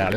Gago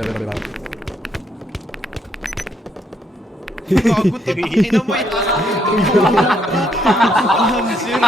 to, ina mo ito. Hamster.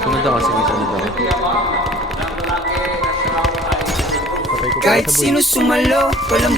Sunod ako, sige, sunod ako. Kahit sino sumalo, walang.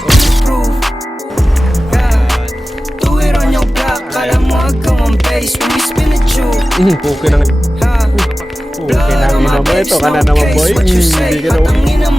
Do it on your block, kala mo agaw ang base When we spin the juke, Puke ng... ha Puke ina mo ito. Kana naman boy. Hmm, Hindi ka na...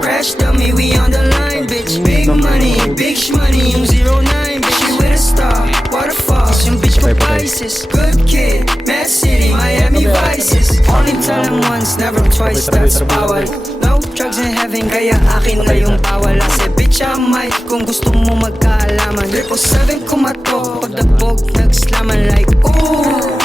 Crash dummy, we on the line, bitch. Big money, big shmoney Yung 09, bitch, you with a star. Waterfalls, yung bitch ko Pisces Good kid, Mad City, Miami Vices. Only tell them once, never twice, that's bawal No drugs in heaven, kaya akin na yung bawal. Kasi bitch, I might, kung gusto mo magkaalaman. Triple seven kumatok, pag dabog, nagslaman like Ooh,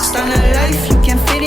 stunner life, you can fit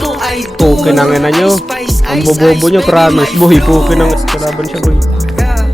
do Puke ng ina nyo. Ang bobobo nyo, promise. Boy, flow. puke ng... Kalaban siya boy. Ang.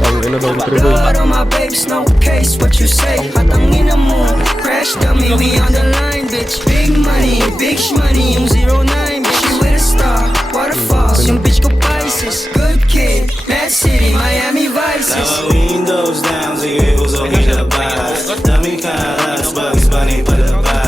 Ang ina daw intro boy. Blood on my babes, no case, what you say Patangina mo, crash dummy, we on the line, bitch Big money, big shmoney, yung 09, bitch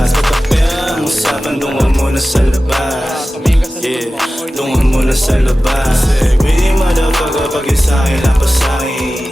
palabas Pagkapera ang usapan, dungan muna sa labas. Yeah, dungan muna sa labas. Really motherfucker, pag yung sa'kin, lapas sa'kin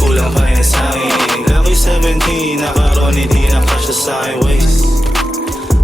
Kulang pa yan sa'kin Lucky 17, nakaroon, hindi nakasya sa'kin waist.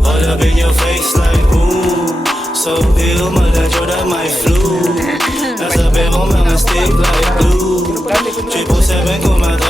All up in your face like ooh. So ill, maladyo na my flu. Nasa pero mga stick like glue. Triple seven hmm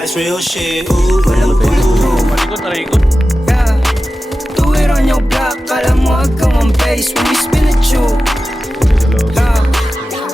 Lies, real shit. Ooh Malikot, tarikot. Yeah. Do it on your block, kala mo agaw ang base When we spin the juke Yeah.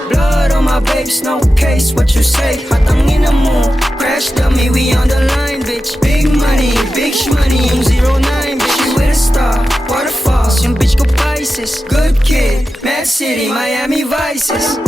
Blood on my babes, no case, what you say? Patangina mo, crash dummy, we on the line, bitch. Big money, big shmoney, yung 09, bitch. You with a star, waterfalls, yung bitch ko Pisces Good kid, Mad City, Miami Vices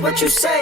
what you say,